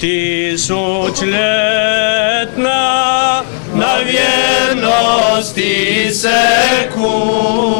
tisućljetna na vjernosti se kunem.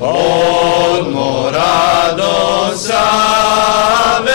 Od mora do Save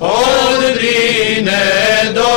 od Drine do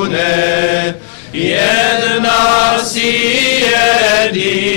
Une. Jedna si jedina.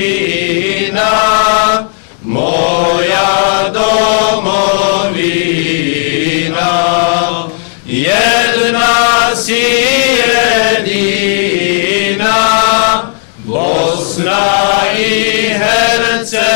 I Hercegovina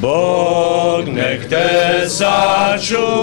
Bog nek te sačuva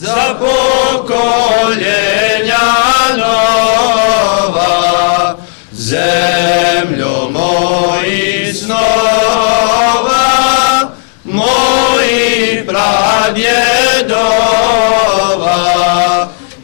za pokoljenja nova. Zemljo moji snova moji pradjedova.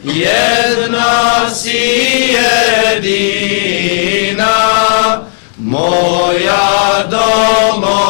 Jedna si jedina moja domovina.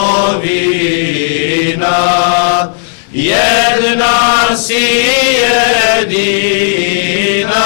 Jedna si jedina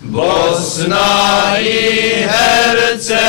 Bosna i Hercegovina.